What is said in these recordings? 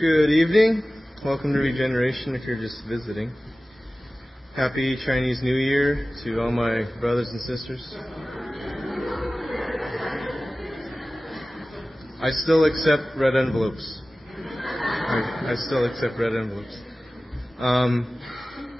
Good evening. Welcome to Regeneration if you're just visiting. Happy Chinese New Year to all my brothers and sisters. I still accept red envelopes. I, I still accept red envelopes. Um,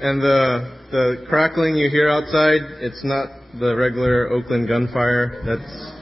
and the the crackling you hear outside, it's not the regular Oakland gunfire. That's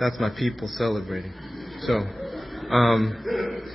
that's my people celebrating. So, um,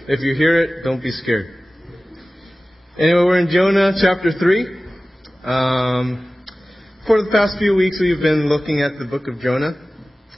if you hear it, don't be scared. Anyway, we're in Jonah chapter three. Um, for the past few weeks, we've been looking at the book of Jonah,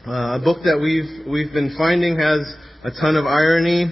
uh, a book that we've we've been finding has a ton of irony,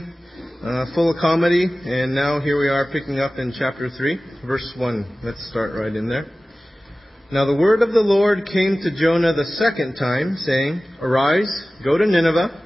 uh, full of comedy, and now here we are picking up in chapter three, verse one. Let's start right in there. Now the word of the Lord came to Jonah the second time, saying, Arise, go to Nineveh,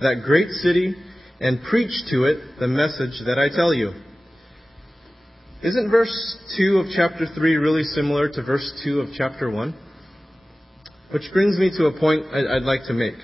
that great city, and preach to it the message that I tell you. Isn't verse 2 of chapter 3 really similar to verse 2 of chapter 1? Which brings me to a point I'd like to make.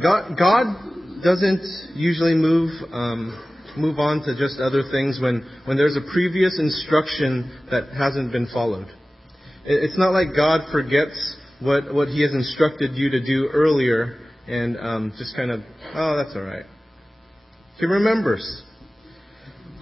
God, God doesn't usually move, um, move on to just other things when, when there's a previous instruction that hasn't been followed. It's not like God forgets what, what He has instructed you to do earlier and um, just kind of, oh, that's all right. He remembers.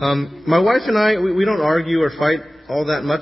Um, my wife and I, we, we don't argue or fight all that much.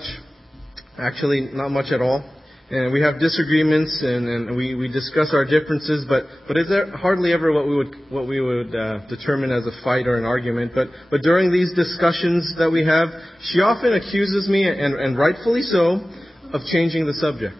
Actually, not much at all. And we have disagreements and, and we, we discuss our differences, but, but it's hardly ever what we would, what we would uh, determine as a fight or an argument. But, but during these discussions that we have, she often accuses me, and, and rightfully so, of changing the subject.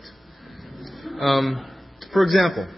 Um, for example,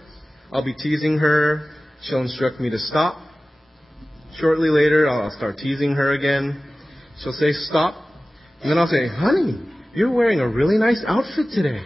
I'll be teasing her. She'll instruct me to stop. Shortly later, I'll start teasing her again. She'll say, stop. And then I'll say, honey, you're wearing a really nice outfit today.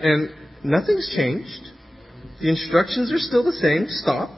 and nothing's changed. The instructions are still the same. Stop.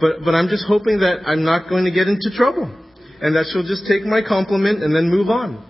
But, but I'm just hoping that I'm not going to get into trouble. And that she'll just take my compliment and then move on.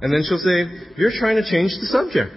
And then she'll say, You're trying to change the subject.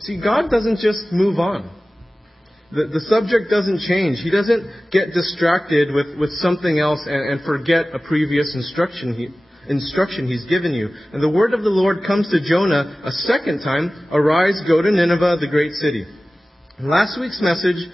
See, God doesn't just move on. The, the subject doesn't change. He doesn't get distracted with, with something else and, and forget a previous instruction, he, instruction he's given you. And the word of the Lord comes to Jonah a second time Arise, go to Nineveh, the great city. Last week's message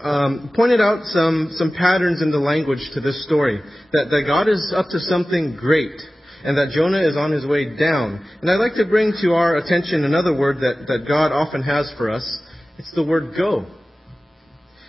um, pointed out some, some patterns in the language to this story. That, that God is up to something great and that Jonah is on his way down. And I'd like to bring to our attention another word that, that God often has for us. It's the word go.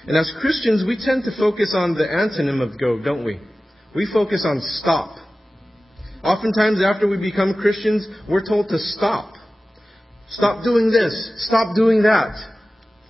And as Christians, we tend to focus on the antonym of go, don't we? We focus on stop. Oftentimes, after we become Christians, we're told to stop. Stop doing this. Stop doing that.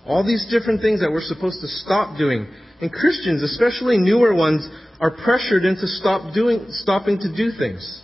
All these different things that we're supposed to stop doing. And Christians, especially newer ones, are pressured into stop doing, stopping to do things.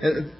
And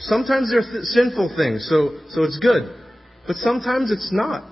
sometimes they're th- sinful things, so, so it's good. But sometimes it's not.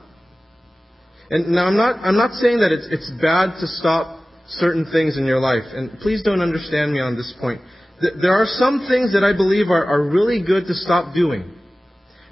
And now I'm not, I'm not saying that it's, it's bad to stop certain things in your life. And please don't understand me on this point. There are some things that I believe are, are really good to stop doing.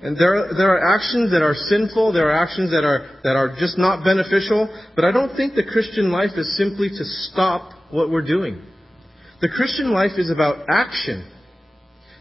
And there are, there are actions that are sinful, there are actions that are, that are just not beneficial, but I don't think the Christian life is simply to stop what we're doing. The Christian life is about action.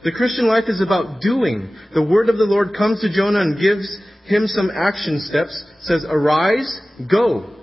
The Christian life is about doing. The word of the Lord comes to Jonah and gives him some action steps, says, arise, go.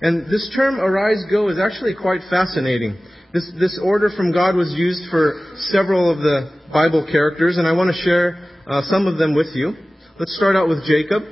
And this term, arise, go, is actually quite fascinating. This, this order from God was used for several of the Bible characters, and I want to share uh, some of them with you. Let's start out with Jacob.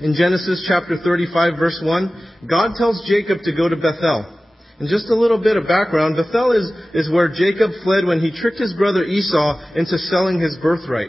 In Genesis chapter 35, verse 1, God tells Jacob to go to Bethel. And just a little bit of background, Bethel is, is where Jacob fled when he tricked his brother Esau into selling his birthright.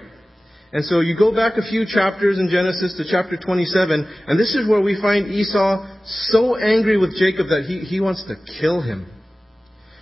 And so you go back a few chapters in Genesis to chapter 27, and this is where we find Esau so angry with Jacob that he, he wants to kill him.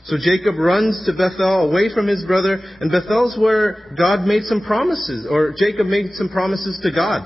So Jacob runs to Bethel away from his brother, and Bethel's where God made some promises, or Jacob made some promises to God.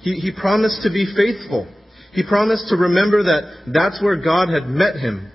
He, he promised to be faithful. He promised to remember that that's where God had met him.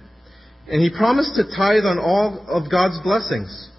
And he promised to tithe on all of God's blessings.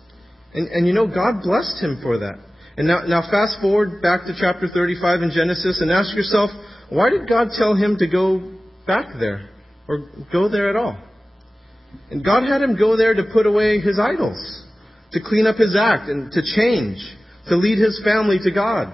And, and you know, God blessed him for that. And now, now fast forward back to chapter 35 in Genesis and ask yourself, why did God tell him to go back there? Or go there at all? And God had him go there to put away his idols, to clean up his act and to change, to lead his family to God,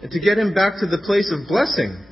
and to get him back to the place of blessing.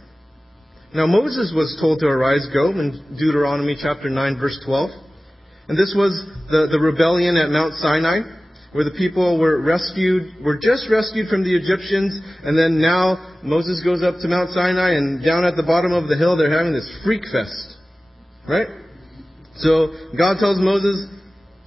Now Moses was told to arise, go in Deuteronomy chapter 9 verse 12. And this was the, the rebellion at Mount Sinai, where the people were rescued, were just rescued from the Egyptians, and then now Moses goes up to Mount Sinai, and down at the bottom of the hill they're having this freak fest. Right? So God tells Moses,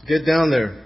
get down there.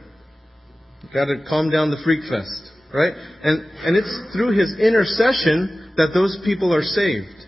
You've got to calm down the freak fest. Right? And, and it's through his intercession that those people are saved.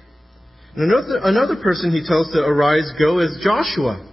And another, another person he tells to arise, go is Joshua.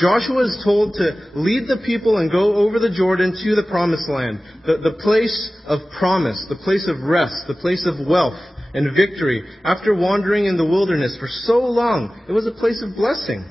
Joshua is told to lead the people and go over the Jordan to the promised land, the, the place of promise, the place of rest, the place of wealth and victory. After wandering in the wilderness for so long, it was a place of blessing.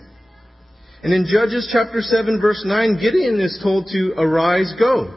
And in Judges chapter 7 verse 9, Gideon is told to arise, go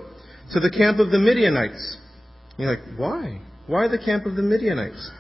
to the camp of the Midianites. You're like, why? Why the camp of the Midianites?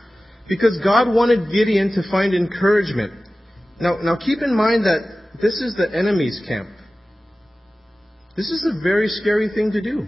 Because God wanted Gideon to find encouragement. Now, now keep in mind that this is the enemy's camp. This is a very scary thing to do.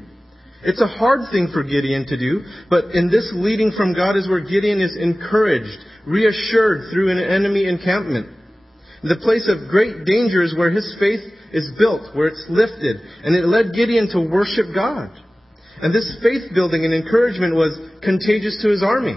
It's a hard thing for Gideon to do, but in this leading from God is where Gideon is encouraged, reassured through an enemy encampment. The place of great danger is where his faith is built, where it's lifted, and it led Gideon to worship God. And this faith building and encouragement was contagious to his army.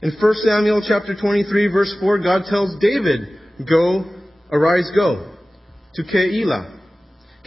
In 1 Samuel chapter 23 verse 4, God tells David, Go, arise, go to Keilah.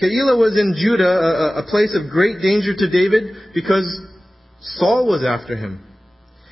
Keilah was in Judah, a, a place of great danger to David because Saul was after him.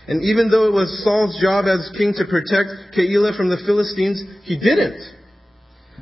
And even though it was Saul's job as king to protect Keilah from the Philistines, he didn't.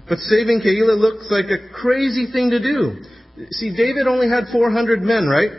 But saving Keilah looks like a crazy thing to do. See, David only had 400 men, right?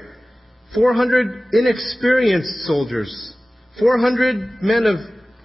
400 inexperienced soldiers. 400 men of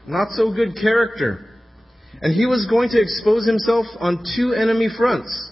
not so good character. And he was going to expose himself on two enemy fronts.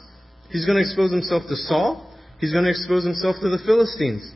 He's going to expose himself to Saul. He's going to expose himself to the Philistines.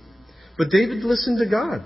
But David listened to God.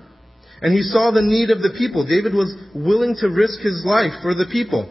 And he saw the need of the people. David was willing to risk his life for the people,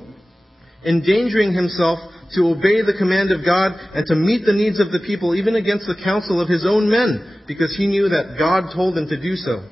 endangering himself to obey the command of God and to meet the needs of the people, even against the counsel of his own men, because he knew that God told him to do so.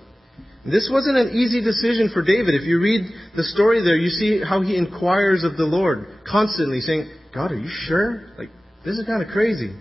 This wasn't an easy decision for David. If you read the story there, you see how he inquires of the Lord constantly, saying, God, are you sure? Like, this is kind of crazy.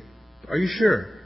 Are you sure?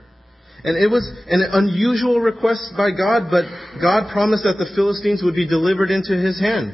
And it was an unusual request by God, but God promised that the Philistines would be delivered into his hand.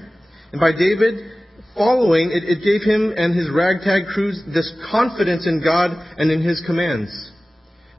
And by David following, it, it gave him and his ragtag crews this confidence in God and in his commands.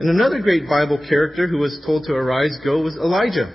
And another great Bible character who was told to arise, go, was Elijah.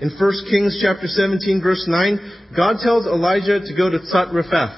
In 1 Kings chapter 17 verse 9, God tells Elijah to go to Zarephath.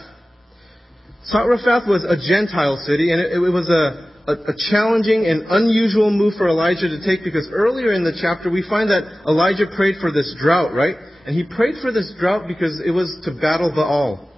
Zarephath was a Gentile city, and it, it was a, a, a, challenging and unusual move for Elijah to take because earlier in the chapter we find that Elijah prayed for this drought, right? And he prayed for this drought because it was to battle Baal.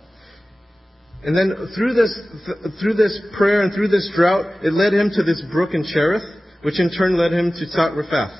And then through this, th- through this prayer and through this drought, it led him to this brook in Cherith, which in turn led him to Zarephath.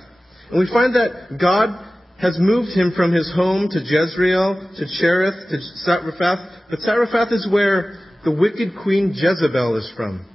And we find that God has moved him from his home to Jezreel, to Cherith, to Zarephath. But Zarephath is where the wicked queen Jezebel is from.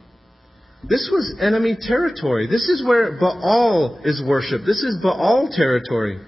This was enemy territory. This is where Baal is worshipped. This is Baal territory.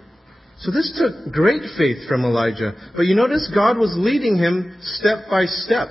So this took great faith from Elijah. But you notice God was leading him step by step,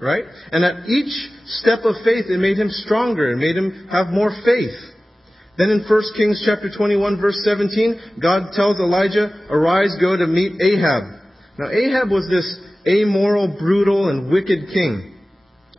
right? And at each step of faith, it made him stronger. It made him have more faith. Then in 1 Kings chapter 21 verse 17, God tells Elijah, arise, go to meet Ahab. Now Ahab was this amoral, brutal, and wicked king.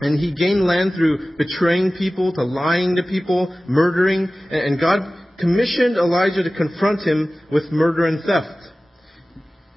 And he gained land through betraying people, to lying to people, murdering, and God commissioned Elijah to confront him with murder and theft.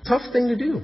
Tough thing to do.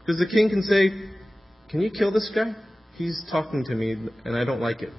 Because the king can say, can you kill this guy? He's talking to me and I don't like it.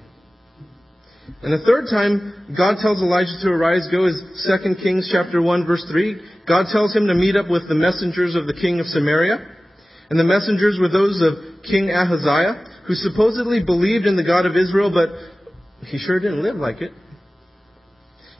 And the third time God tells Elijah to arise, go is 2 Kings chapter 1 verse 3. God tells him to meet up with the messengers of the king of Samaria. And the messengers were those of King Ahaziah, who supposedly believed in the God of Israel, but he sure didn't live like it.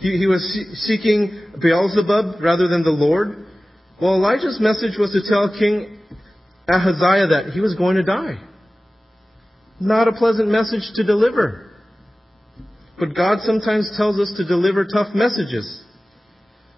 He, he was seeking Beelzebub rather than the Lord. Well, Elijah's message was to tell King Ahaziah that he was going to die. Not a pleasant message to deliver. But God sometimes tells us to deliver tough messages.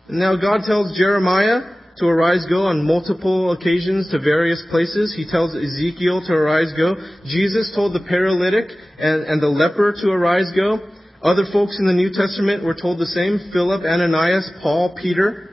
Now God tells Jeremiah to arise go on multiple occasions to various places. He tells Ezekiel to arise go. Jesus told the paralytic and, and the leper to arise go. Other folks in the New Testament were told the same. Philip, Ananias, Paul, Peter.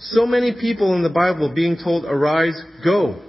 So many people in the Bible being told, arise, go.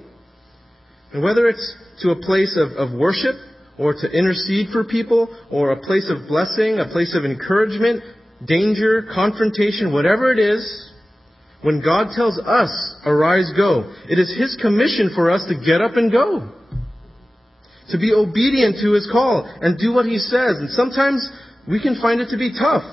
And whether it's to a place of, of worship, or to intercede for people, or a place of blessing, a place of encouragement, danger, confrontation, whatever it is, when God tells us, arise, go, it is His commission for us to get up and go. To be obedient to His call and do what He says. And sometimes we can find it to be tough.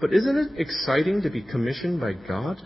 But isn't it exciting to be commissioned by God?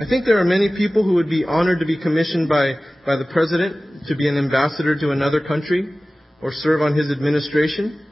I think there are many people who would be honored to be commissioned by, by the president to be an ambassador to another country or serve on his administration.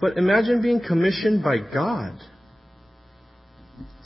But imagine being commissioned by God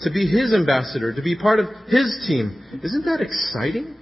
to be his ambassador, to be part of his team. Isn't that exciting?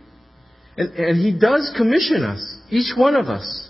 And, and he does commission us, each one of us.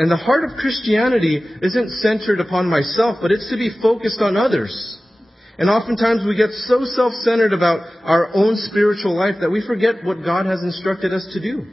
And the heart of Christianity isn't centered upon myself, but it's to be focused on others. And oftentimes we get so self-centered about our own spiritual life that we forget what God has instructed us to do.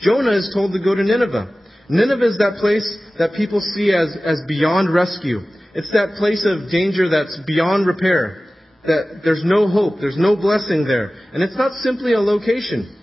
Jonah is told to go to Nineveh. Nineveh is that place that people see as, as beyond rescue. It's that place of danger that's beyond repair that there's no hope, there's no blessing there. And it's not simply a location.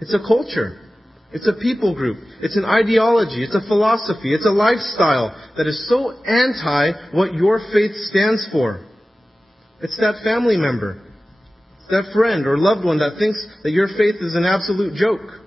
It's a culture. It's a people group. It's an ideology. It's a philosophy. It's a lifestyle that is so anti what your faith stands for. It's that family member. It's that friend or loved one that thinks that your faith is an absolute joke.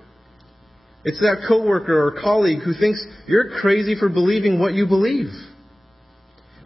It's that coworker or colleague who thinks you're crazy for believing what you believe.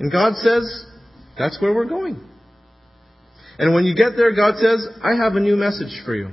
And God says, that's where we're going. And when you get there, God says, I have a new message for you.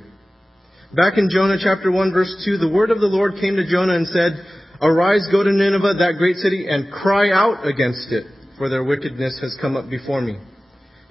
Back in Jonah chapter 1 verse 2, the word of the Lord came to Jonah and said, Arise, go to Nineveh, that great city, and cry out against it, for their wickedness has come up before me.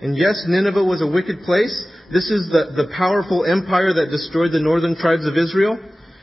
And yes, Nineveh was a wicked place. This is the, the powerful empire that destroyed the northern tribes of Israel.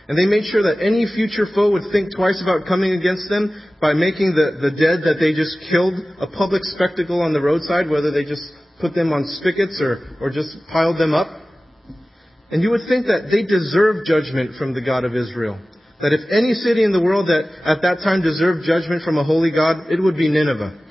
And they made sure that any future foe would think twice about coming against them by making the, the dead that they just killed a public spectacle on the roadside, whether they just put them on spigots or, or just piled them up. And you would think that they deserve judgment from the God of Israel. That if any city in the world that at that time deserved judgment from a holy God, it would be Nineveh.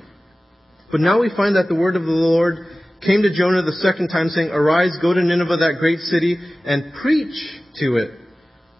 But now we find that the word of the Lord came to Jonah the second time saying, Arise, go to Nineveh, that great city, and preach to it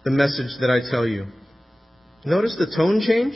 the message that I tell you. Notice the tone change?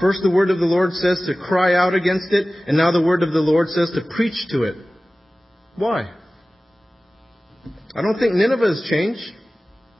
First, the word of the Lord says to cry out against it, and now the word of the Lord says to preach to it. Why? I don't think Nineveh has changed,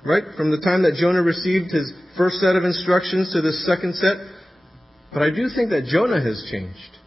right? From the time that Jonah received his first set of instructions to this second set. But I do think that Jonah has changed.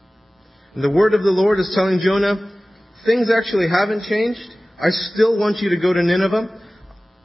And the word of the Lord is telling Jonah, things actually haven't changed. I still want you to go to Nineveh.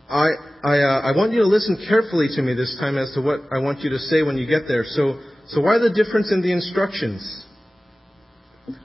I, I, uh, I want you to listen carefully to me this time as to what I want you to say when you get there. So so why the difference in the instructions?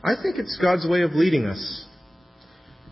I think it's God's way of leading us.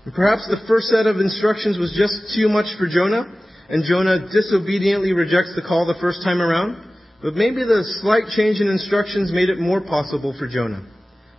And perhaps the first set of instructions was just too much for Jonah, and Jonah disobediently rejects the call the first time around. But maybe the slight change in instructions made it more possible for Jonah.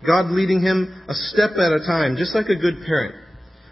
God leading him a step at a time, just like a good parent.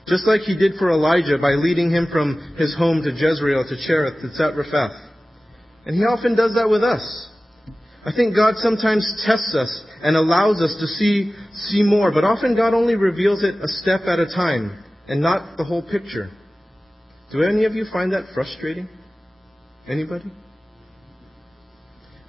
Just like he did for Elijah by leading him from his home to Jezreel, to Cherith, to Tzat And he often does that with us. I think God sometimes tests us and allows us to see, see more, but often God only reveals it a step at a time and not the whole picture. Do any of you find that frustrating? Anybody?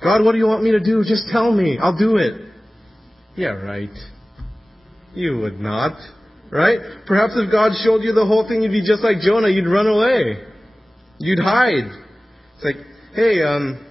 God, what do you want me to do? Just tell me. I'll do it. Yeah, right. You would not. Right? Perhaps if God showed you the whole thing, you'd be just like Jonah. You'd run away. You'd hide. It's like, hey, um,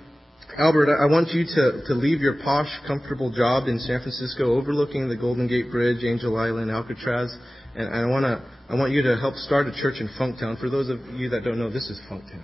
Albert, I want you to, to leave your posh, comfortable job in San Francisco overlooking the Golden Gate Bridge, Angel Island, Alcatraz, and I, wanna, I want you to help start a church in Funktown. For those of you that don't know, this is Funktown.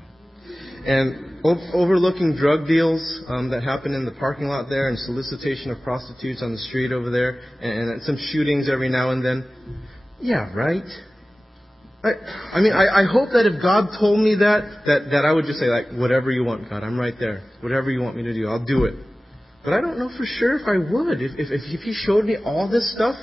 And overlooking drug deals um, that happen in the parking lot there, and solicitation of prostitutes on the street over there, and, and some shootings every now and then. Yeah, right? I, I mean, I, I hope that if God told me that, that, that I would just say, like, whatever you want, God, I'm right there. Whatever you want me to do, I'll do it. But I don't know for sure if I would. If, if, if He showed me all this stuff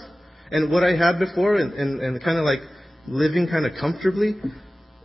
and what I had before and, and, and kind of like living kind of comfortably,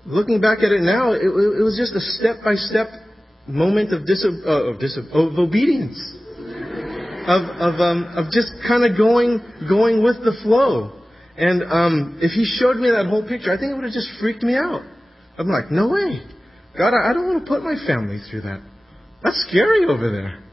looking back at it now, it, it was just a step by step moment of, diso- uh, of, diso- of obedience. of, of, um, of just kind of going, going with the flow. And um, if he showed me that whole picture, I think it would have just freaked me out. I'm like, no way. God, I don't want to put my family through that. That's scary over there.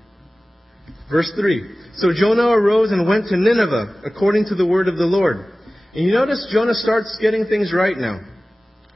Verse 3. So Jonah arose and went to Nineveh, according to the word of the Lord. And you notice Jonah starts getting things right now.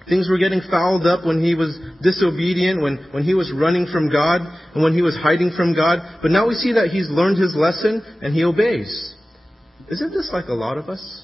Things were getting fouled up when he was disobedient, when, when he was running from God, and when he was hiding from God. But now we see that he's learned his lesson and he obeys. Isn't this like a lot of us?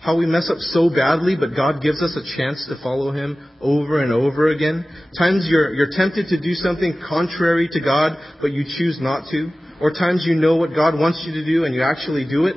How we mess up so badly, but God gives us a chance to follow Him over and over again. Times you're, you're tempted to do something contrary to God, but you choose not to. Or times you know what God wants you to do and you actually do it.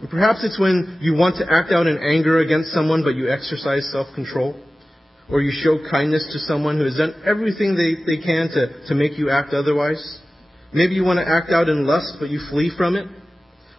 And perhaps it's when you want to act out in anger against someone, but you exercise self-control. Or you show kindness to someone who has done everything they, they can to, to make you act otherwise. Maybe you want to act out in lust, but you flee from it.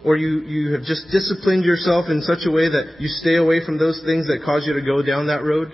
Or you, you have just disciplined yourself in such a way that you stay away from those things that cause you to go down that road.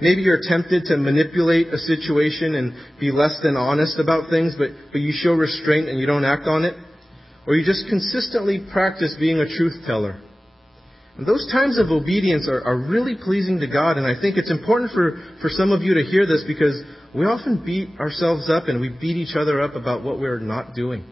Maybe you're tempted to manipulate a situation and be less than honest about things, but, but you show restraint and you don't act on it or you just consistently practice being a truth teller. And those times of obedience are, are really pleasing to God, and I think it's important for, for some of you to hear this because we often beat ourselves up and we beat each other up about what we're not doing.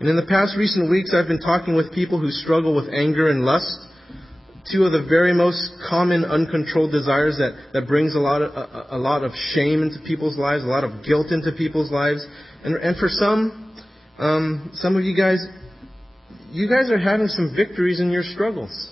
And in the past recent weeks, I've been talking with people who struggle with anger and lust, two of the very most common uncontrolled desires that, that brings a lot, of, a, a lot of shame into people's lives, a lot of guilt into people's lives. And, and for some, um, some of you guys, you guys are having some victories in your struggles.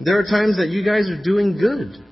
There are times that you guys are doing good.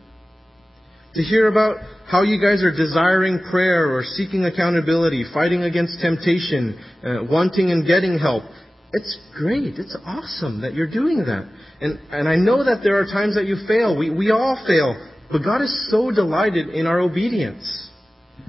To hear about how you guys are desiring prayer or seeking accountability, fighting against temptation, uh, wanting and getting help, it's great. It's awesome that you're doing that. And, and I know that there are times that you fail. We, we all fail. But God is so delighted in our obedience.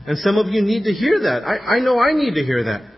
And some of you need to hear that. I, I know I need to hear that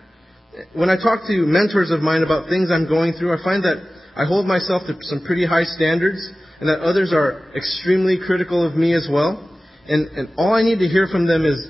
when I talk to mentors of mine about things I'm going through, I find that I hold myself to some pretty high standards and that others are extremely critical of me as well. And, and all I need to hear from them is,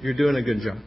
you're doing a good job.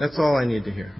That's all I need to hear.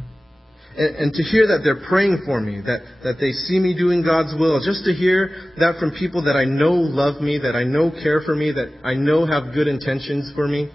And, and to hear that they're praying for me, that, that they see me doing God's will, just to hear that from people that I know love me, that I know care for me, that I know have good intentions for me,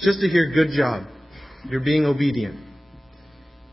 just to hear good job. You're being obedient.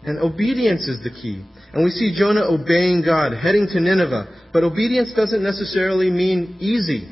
And obedience is the key. And we see Jonah obeying God, heading to Nineveh. But obedience doesn't necessarily mean easy.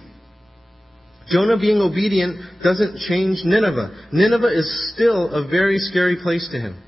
Jonah being obedient doesn't change Nineveh. Nineveh is still a very scary place to him.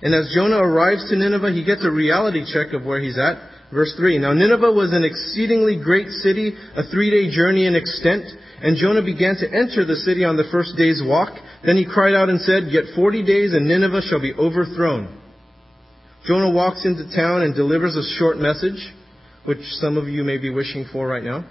And as Jonah arrives to Nineveh, he gets a reality check of where he's at. Verse 3. Now Nineveh was an exceedingly great city, a three day journey in extent. And Jonah began to enter the city on the first day's walk. Then he cried out and said, Yet forty days and Nineveh shall be overthrown. Jonah walks into town and delivers a short message, which some of you may be wishing for right now.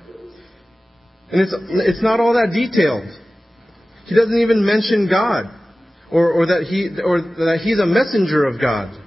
And it's, it's not all that detailed. He doesn't even mention God, or, or, that he, or that he's a messenger of God.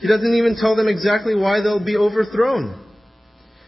He doesn't even tell them exactly why they'll be overthrown.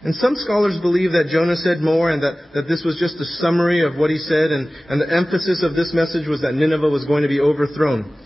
And some scholars believe that Jonah said more and that, that this was just a summary of what he said, and, and the emphasis of this message was that Nineveh was going to be overthrown.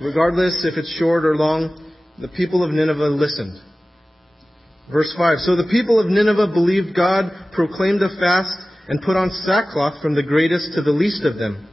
Regardless if it's short or long, the people of Nineveh listened. Verse 5 So the people of Nineveh believed God, proclaimed a fast, and put on sackcloth from the greatest to the least of them.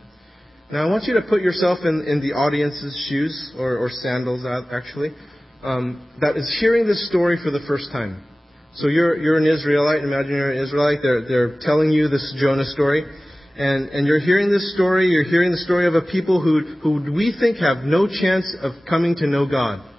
Now I want you to put yourself in, in the audience's shoes, or, or sandals actually, um, that is hearing this story for the first time. So you're, you're an Israelite, imagine you're an Israelite, they're, they're telling you this Jonah story. And, and you're hearing this story, you're hearing the story of a people who, who we think have no chance of coming to know God.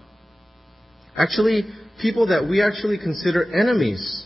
Actually, people that we actually consider enemies.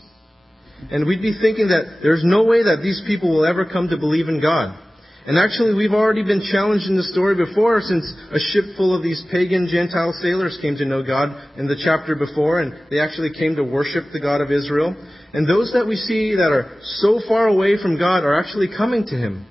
And we'd be thinking that there's no way that these people will ever come to believe in God. And actually, we've already been challenged in the story before since a ship full of these pagan Gentile sailors came to know God in the chapter before, and they actually came to worship the God of Israel. And those that we see that are so far away from God are actually coming to Him.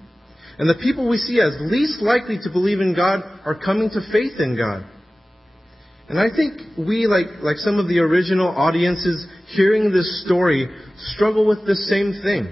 And the people we see as least likely to believe in God are coming to faith in God. And I think we, like, like some of the original audiences hearing this story, struggle with the same thing.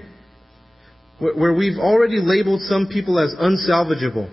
Where we've already labeled some people as unsalvageable,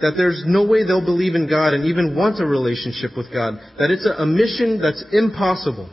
that there's no way they'll believe in God and even want a relationship with God, that it's a, mission that's impossible.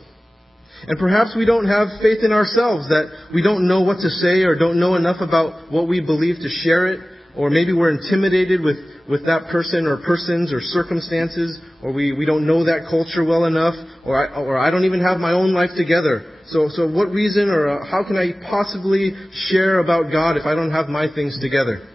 And perhaps we don't have faith in ourselves, that we don't know what to say or don't know enough about what we believe to share it, or maybe we're intimidated with, with that person or persons or circumstances, or we, we don't know that culture well enough, or I, or I don't even have my own life together. So, so what reason or uh, how can I possibly share about God if I don't have my things together?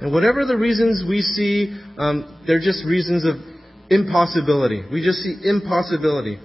And whatever the reasons we see, um, they're just reasons of impossibility. We just see impossibility.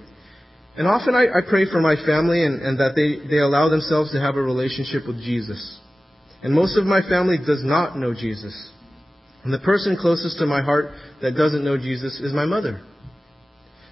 And often I, I pray for my family and, and that they, they allow themselves to have a relationship with Jesus. And most of my family does not know Jesus. And the person closest to my heart that doesn't know Jesus is my mother.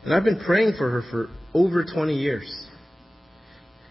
And I've been praying for her for over 20 years.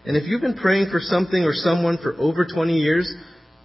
And if you've been praying for something or someone for over 20 years,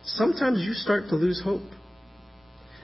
sometimes you start to lose hope.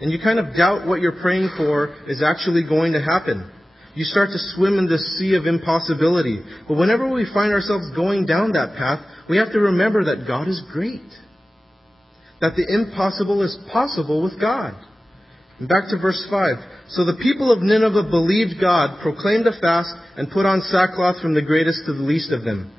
And you kind of doubt what you're praying for is actually going to happen. You start to swim in this sea of impossibility. But whenever we find ourselves going down that path, we have to remember that God is great. That the impossible is possible with God. And back to verse 5. So the people of Nineveh believed God, proclaimed a fast, and put on sackcloth from the greatest to the least of them.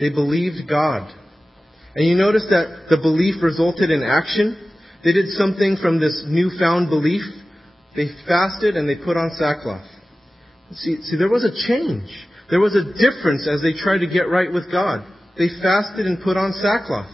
They believed God. And you notice that the belief resulted in action. They did something from this newfound belief. They fasted and they put on sackcloth. See, see, there was a change. There was a difference as they tried to get right with God. They fasted and put on sackcloth.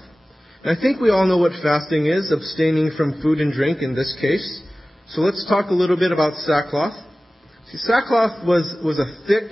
I think we all know what fasting is, abstaining from food and drink in this case. So let's talk a little bit about sackcloth. See, sackcloth was, was a thick,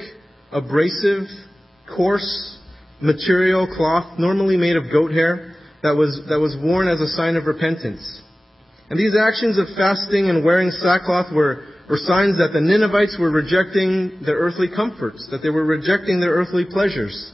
abrasive, coarse, material cloth, normally made of goat hair, that was, that was worn as a sign of repentance. And these actions of fasting and wearing sackcloth were, were signs that the Ninevites were rejecting their earthly comforts, that they were rejecting their earthly pleasures.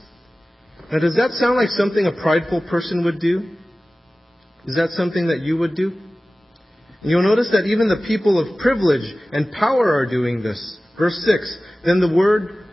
Now, does that sound like something a prideful person would do? Is that something that you would do? And you'll notice that even the people of privilege and power are doing this. Verse 6 Then the word,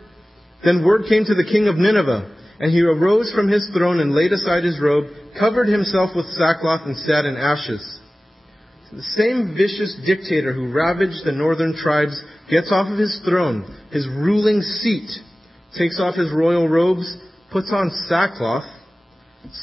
then word came to the king of Nineveh and he arose from his throne and laid aside his robe, covered himself with sackcloth, and sat in ashes. The same vicious dictator who ravaged the northern tribes gets off of his throne, his ruling seat, takes off his royal robes, puts on sackcloth,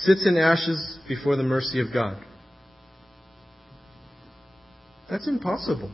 sits in ashes before the mercy of God. That's impossible.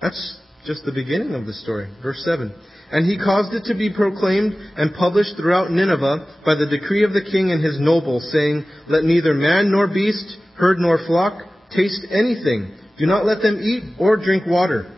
That's just the beginning of the story. Verse 7. And he caused it to be proclaimed and published throughout Nineveh by the decree of the king and his nobles, saying, Let neither man nor beast, herd nor flock, taste anything. Do not let them eat or drink water.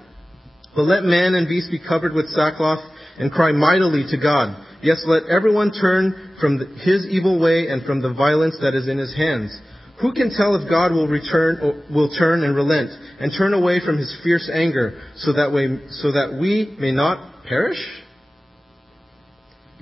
But let man and beast be covered with sackcloth and cry mightily to God. Yes, let everyone turn from his evil way and from the violence that is in his hands. Who can tell if God will return, will turn and relent and turn away from his fierce anger so that, way, so that we may not perish?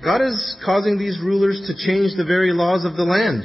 God is causing these rulers to change the very laws of the land.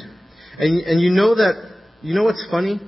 And, and you know that, you know what's funny?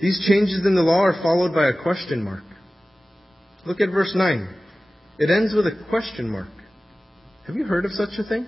These changes in the law are followed by a question mark. Look at verse 9. It ends with a question mark. Have you heard of such a thing?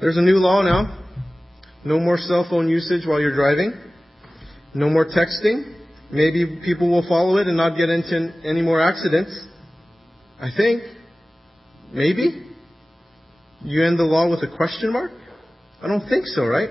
There's a new law now. No more cell phone usage while you're driving. No more texting. Maybe people will follow it and not get into any more accidents. I think. Maybe. You end the law with a question mark? I don't think so, right?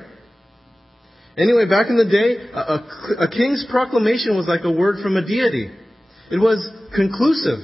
Anyway, back in the day, a, a, a, king's proclamation was like a word from a deity. It was conclusive.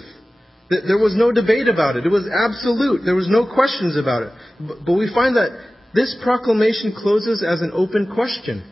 There was no debate about it. It was absolute. There was no questions about it. But we find that this proclamation closes as an open question.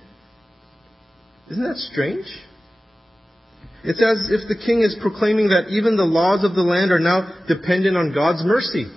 Isn't that strange? It's as if the king is proclaiming that even the laws of the land are now dependent on God's mercy.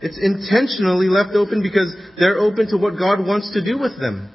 It's intentionally left open because they're open to what God wants to do with them.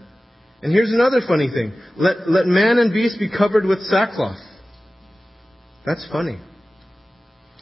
And here's another funny thing. Let, let man and beast be covered with sackcloth. That's funny.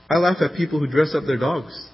I laugh at people who dress up their dogs.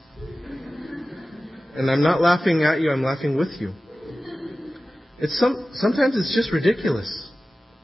And I'm not laughing at you, I'm laughing with you. It's some, sometimes it's just ridiculous.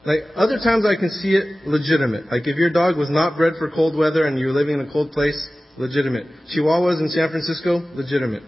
Like other times I can see it legitimate. Like if your dog was not bred for cold weather and you're living in a cold place, legitimate. Chihuahuas in San Francisco, legitimate.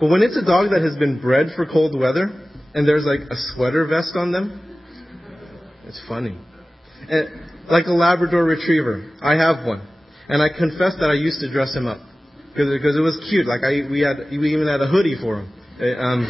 But when it's a dog that has been bred for cold weather and there's like a sweater vest on them, it's funny. And like a Labrador Retriever, I have one, and I confess that I used to dress him up because it was cute. Like I, we had, we even had a hoodie for him. Eh, um,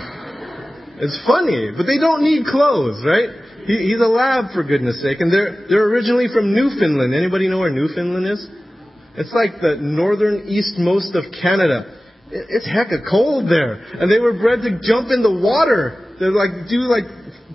it's funny, but they don't need clothes, right? He, he's a lab for goodness sake, and they're they're originally from Newfoundland. Anybody know where Newfoundland is? It's like the northern eastmost of Canada. It's hecka cold there, and they were bred to jump in the water. They're like do like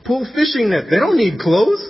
pull fishing net. They don't need clothes.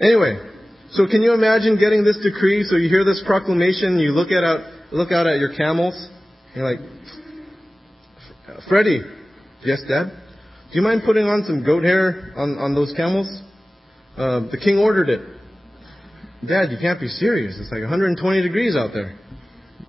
Anyway, so can you imagine getting this decree? So you hear this proclamation, you look at out look out at your camels, you're like, Freddie, yes, Dad. Do you mind putting on some goat hair on, on those camels? Uh, the king ordered it. Dad, you can't be serious. It's like 120 degrees out there.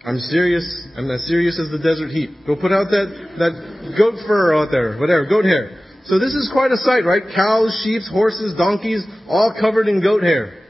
I'm serious. I'm as serious as the desert heat. Go put out that, that goat fur out there, whatever, goat hair. So this is quite a sight, right? Cows, sheep, horses, donkeys, all covered in goat hair.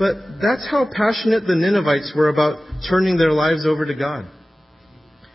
But, that's how passionate the Ninevites were about turning their lives over to God.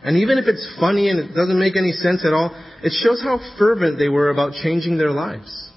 And even if it's funny and it doesn't make any sense at all, it shows how fervent they were about changing their lives.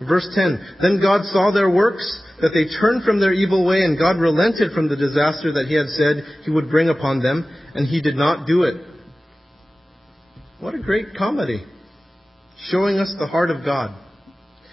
Verse 10 Then God saw their works, that they turned from their evil way, and God relented from the disaster that He had said He would bring upon them, and He did not do it. What a great comedy! Showing us the heart of God,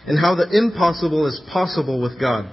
and how the impossible is possible with God.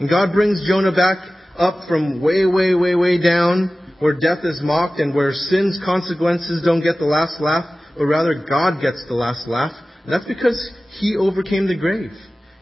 And God brings Jonah back up from way, way, way, way down where death is mocked and where sin's consequences don't get the last laugh, but rather God gets the last laugh. And that's because He overcame the grave.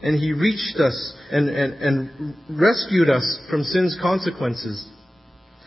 And He reached us and, and, and rescued us from sin's consequences.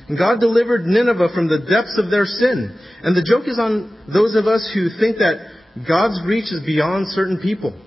And God delivered Nineveh from the depths of their sin. And the joke is on those of us who think that God's reach is beyond certain people.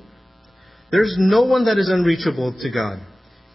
There's no one that is unreachable to God.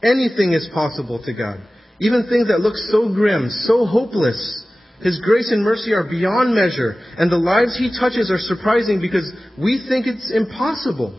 Anything is possible to God. Even things that look so grim, so hopeless. His grace and mercy are beyond measure, and the lives He touches are surprising because we think it's impossible.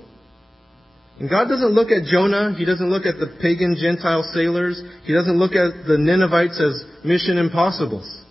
And God doesn't look at Jonah, He doesn't look at the pagan Gentile sailors, He doesn't look at the Ninevites as mission impossibles.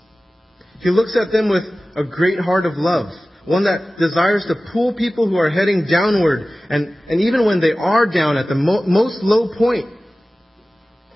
He looks at them with a great heart of love, one that desires to pull people who are heading downward, and, and even when they are down at the mo- most low point,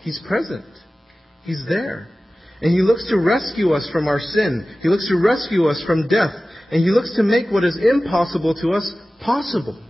He's present. He's there. And He looks to rescue us from our sin. He looks to rescue us from death. And He looks to make what is impossible to us possible.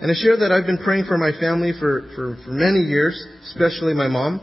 And I share that I've been praying for my family for, for, for many years, especially my mom.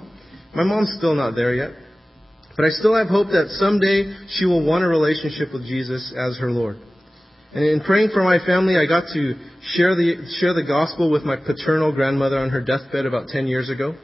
My mom's still not there yet. But I still have hope that someday she will want a relationship with Jesus as her Lord. And in praying for my family, I got to share the, share the gospel with my paternal grandmother on her deathbed about 10 years ago.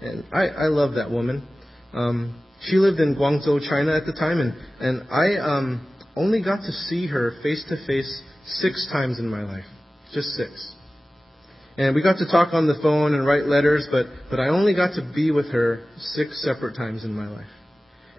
And I, I love that woman. Um, she lived in Guangzhou, China at the time, and, and I um, only got to see her face to face six times in my life. Just six. And we got to talk on the phone and write letters, but, but I only got to be with her six separate times in my life.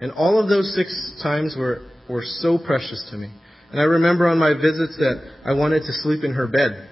And all of those six times were, were so precious to me. And I remember on my visits that I wanted to sleep in her bed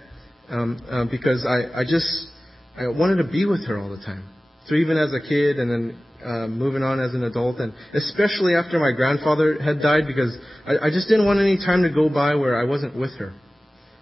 um, uh, because I, I just I wanted to be with her all the time. So even as a kid and then uh, moving on as an adult, and especially after my grandfather had died, because I, I just didn't want any time to go by where I wasn't with her.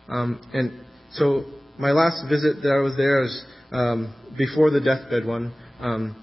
Um, and so my last visit that I was there was um, before the deathbed one. Um,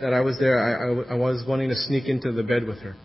that I was there, I, I, I was wanting to sneak into the bed with her.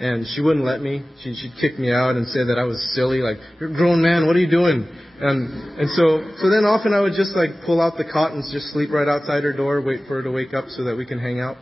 And she wouldn't let me. She, she'd kick me out and say that I was silly. Like, you're a grown man. What are you doing? And and so so then often I would just like pull out the cot and just sleep right outside her door, wait for her to wake up so that we can hang out.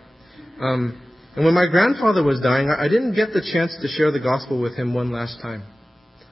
Um, and when my grandfather was dying, I, I didn't get the chance to share the gospel with him one last time.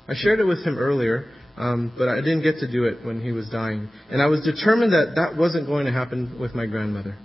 I shared it with him earlier, um, but I didn't get to do it when he was dying. And I was determined that that wasn't going to happen with my grandmother.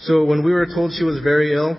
So when we were told she was very ill,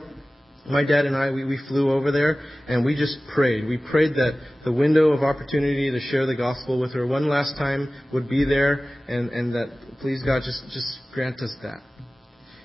my dad and I, we, we flew over there and we just prayed. We prayed that the window of opportunity to share the gospel with her one last time would be there and, and that please God just, just grant us that.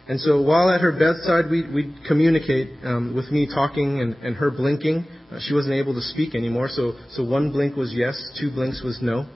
And so while at her bedside, we, we'd communicate um, with me talking and, and her blinking. Uh, she wasn't able to speak anymore, so, so one blink was yes, two blinks was no.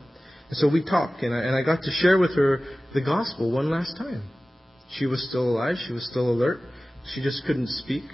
And so we talked, and I, and I got to share with her the gospel one last time. She was still alive, she was still alert, she just couldn't speak.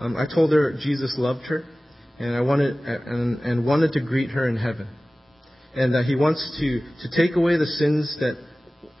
Um, I told her Jesus loved her, and I wanted and, and wanted to greet her in heaven, and that He wants to to take away the sins that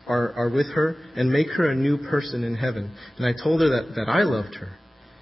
are, are with her and make her a new person in heaven. And I told her that, that I loved her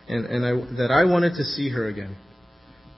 and, and I, that I wanted to see her again.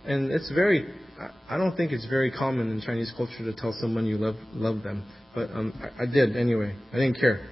And it's very, I don't think it's very common in Chinese culture to tell someone you love, love them. But um, I, I did anyway. I didn't care.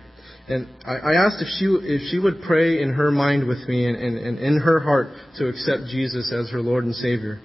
And I, I asked if she, if she would pray in her mind with me and, and, and in her heart to accept Jesus as her Lord and Savior.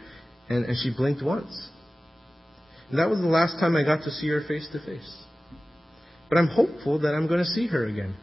And, and she blinked once. And that was the last time I got to see her face to face. But I'm hopeful that I'm going to see her again.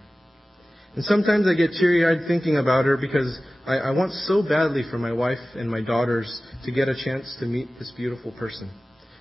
And sometimes I get teary eyed thinking about her because I, I want so badly for my wife and my daughters to get a chance to meet this beautiful person.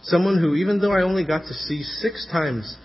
Someone who, even though I only got to see six times,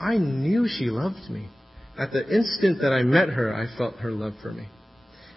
I knew she loved me. At the instant that I met her, I felt her love for me.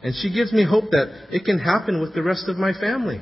And she gives me hope that it can happen with the rest of my family.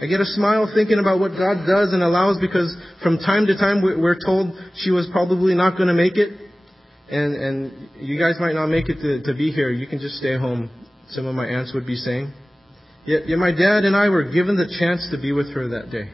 I get a smile thinking about what God does and allows because from time to time we're told she was probably not going to make it. And, and you guys might not make it to, to be here. You can just stay home, some of my aunts would be saying. Yet, yet my dad and I were given the chance to be with her that day.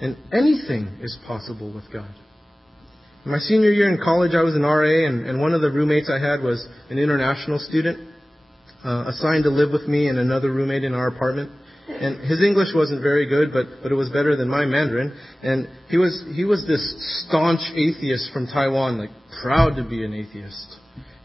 And anything is possible with God. My senior year in college, I was an RA, and, and one of the roommates I had was an international student uh, assigned to live with me and another roommate in our apartment. And his English wasn't very good, but, but it was better than my Mandarin. And he was, he was this staunch atheist from Taiwan, like proud to be an atheist.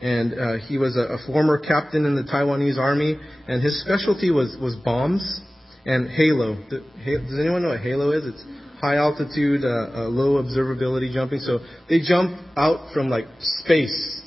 And uh, he was a, a former captain in the Taiwanese army, and his specialty was, was bombs and halo. Does anyone know what halo is? It's high altitude, uh, uh, low observability jumping. So they jump out from like space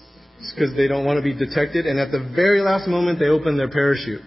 because they don't want to be detected, and at the very last moment they open their parachute.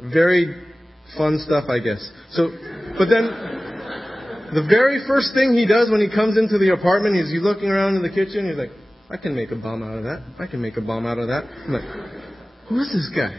Very fun stuff, I guess. So, but then the very first thing he does when he comes into the apartment is he's looking around in the kitchen. He's like, I can make a bomb out of that. I can make a bomb out of that. I'm like, who is this guy?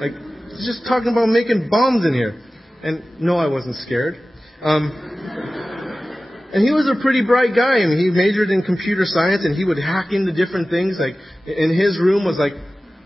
Like, he's just talking about making bombs in here. And no, I wasn't scared. Um, and he was a pretty bright guy. Mean, he majored in computer science and he would hack into different things. Like, in his room was like,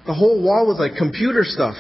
the whole wall was like computer stuff.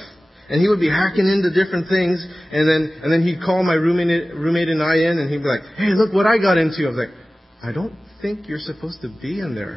And he would be hacking into different things, and then and then he'd call my roommate roommate and I in, and he'd be like, "Hey, look what I got into." I was like, "I don't think you're supposed to be in there."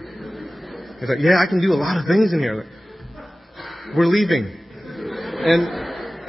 He's like, "Yeah, I can do a lot of things in here." Like, We're leaving, and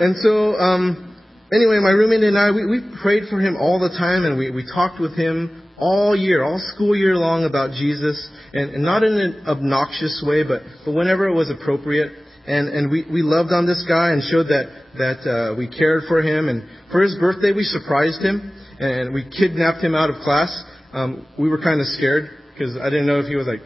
and so um, anyway, my roommate and I we, we prayed for him all the time, and we we talked with him all year, all school year long about Jesus, and, and not in an obnoxious way, but but whenever it was appropriate and and we we loved on this guy and showed that that uh, we cared for him. And for his birthday, we surprised him and we kidnapped him out of class. Um, we were kind of scared because I didn't know if he was like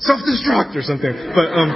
self-destruct or something, but um,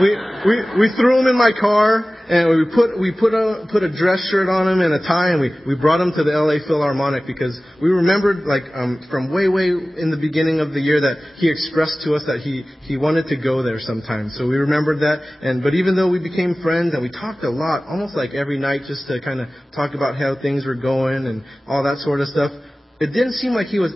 we we we threw him in my car and we put we put a put a dress shirt on him and a tie, and we we brought him to the L.A. Philharmonic because we remembered like um, from way way in the beginning of the year that he expressed to us that he he wanted to go there sometime. So we remembered that, and but even though we became friends and we talked a lot, almost like every night, just to kind of talk about how things were going and all that sort of stuff. It didn't seem like he was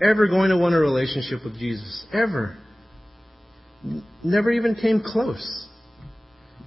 ever going to want a relationship with Jesus. Ever. Never even came close.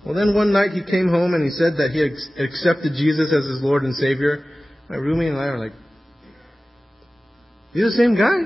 Well, then one night he came home and he said that he accepted Jesus as his Lord and Savior. My roommate and I were like, "He's the same guy."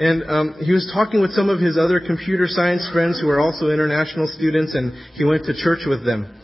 And um, he was talking with some of his other computer science friends who are also international students, and he went to church with them.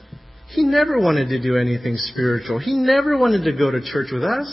He never wanted to do anything spiritual. He never wanted to go to church with us.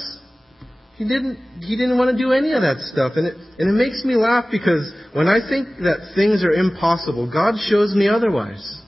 He didn't. He didn't want to do any of that stuff, and it and it makes me laugh because when I think that things are impossible, God shows me otherwise.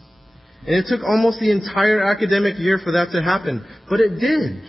And it took almost the entire academic year for that to happen. But it did.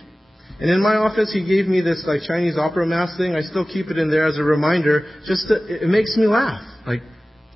And in my office, he gave me this like Chinese opera mask thing. I still keep it in there as a reminder. Just to, it makes me laugh. Like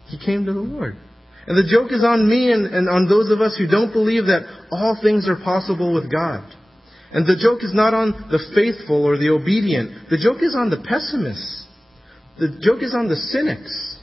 he came to the Lord. And the joke is on me and, and on those of us who don't believe that all things are possible with God. And the joke is not on the faithful or the obedient. The joke is on the pessimists. The joke is on the cynics,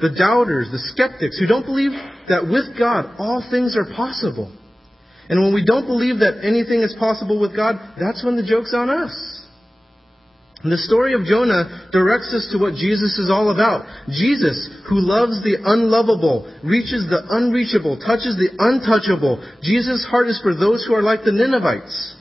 the doubters, the skeptics who don't believe that with God all things are possible. And when we don't believe that anything is possible with God, that's when the joke's on us. And the story of Jonah directs us to what Jesus is all about. Jesus, who loves the unlovable, reaches the unreachable, touches the untouchable. Jesus' heart is for those who are like the Ninevites.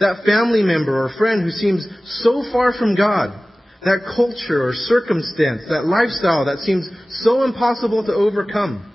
That family member or friend who seems so far from God. That culture or circumstance, that lifestyle that seems so impossible to overcome.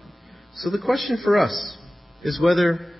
So the question for us is whether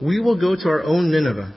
we will go to our own Nineveh,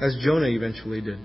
as Jonah eventually did.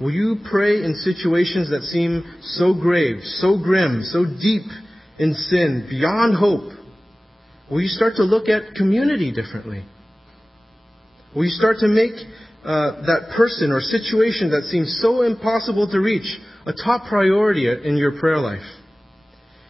Will you pray in situations that seem so grave, so grim, so deep in sin, beyond hope? Will you start to look at community differently? Will you start to make uh, that person or situation that seems so impossible to reach a top priority in your prayer life?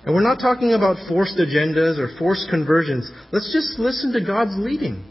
And we're not talking about forced agendas or forced conversions. Let's just listen to God's leading.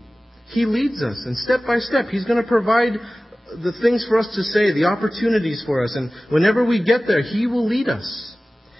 He leads us, and step by step, He's going to provide the things for us to say, the opportunities for us. And whenever we get there, He will lead us.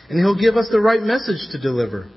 And He'll give us the right message to deliver.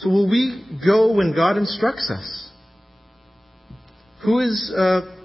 So will we go when God instructs us? Who is uh,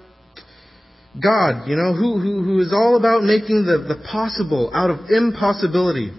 God, you know, who, who, who is all about making the, the possible out of impossibility?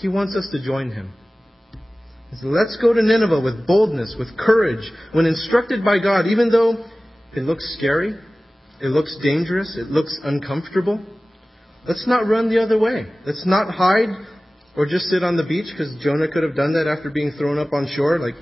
He wants us to join Him. So let's go to Nineveh with boldness, with courage, when instructed by God, even though it looks scary, it looks dangerous. It looks uncomfortable. Let's not run the other way. Let's not hide or just sit on the beach because Jonah could have done that after being thrown up on shore. Like,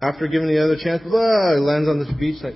after giving the other chance, blah, he lands on this beach like,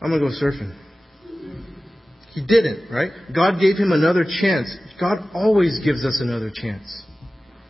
I'm going to go surfing. He didn't, right? God gave him another chance. God always gives us another chance.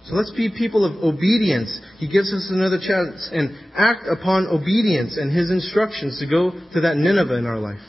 So let's be people of obedience. He gives us another chance and act upon obedience and His instructions to go to that Nineveh in our life.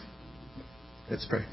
Let's pray.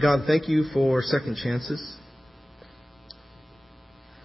God, thank you for second chances.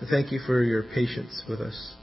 Thank you for your patience with us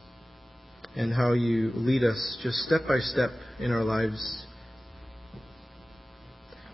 and how you lead us just step by step in our lives.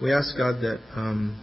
We ask God that um,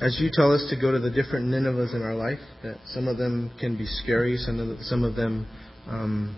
as you tell us to go to the different Ninevehs in our life, that some of them can be scary, some of, some of them um,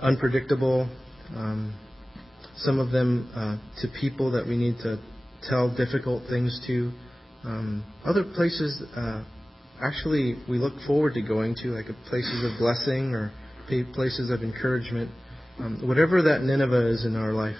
unpredictable, um, some of them uh, to people that we need to tell difficult things to. Um, other places, uh, actually, we look forward to going to, like places of blessing or places of encouragement. Um, whatever that Nineveh is in our life,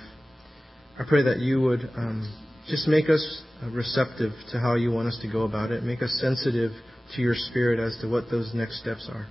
I pray that you would um, just make us receptive to how you want us to go about it. Make us sensitive to your spirit as to what those next steps are.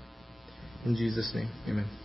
In Jesus' name, amen.